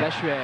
Lachuer.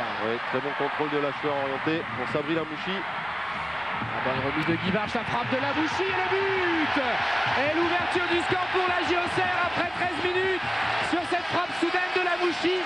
Très bon contrôle de Lachuer orienté pour Sabri Lamouchi. La bonne remise de Guivarch, la frappe de Lamouchi et le but Et l'ouverture du score pour la JOCR après 13 minutes sur cette frappe soudaine de Lamouchi.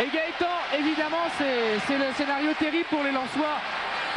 Et Gaëtan, évidemment, c'est le scénario terrible pour les Lensois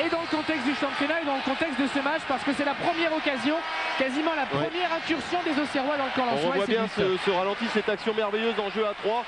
et dans le contexte du championnat et dans le contexte de ce match parce que c'est la première occasion, quasiment la première incursion des Auxerrois dans le camp On voit bien ce, ce, ralenti, cette action merveilleuse en jeu à 3.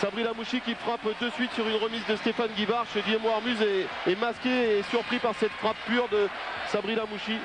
Sabri Lamouchi qui frappe de suite sur une remise de Stéphane Guivarch. Guillaume Armuz est, est, masqué et surpris par cette frappe pure de Sabri Lamouchi.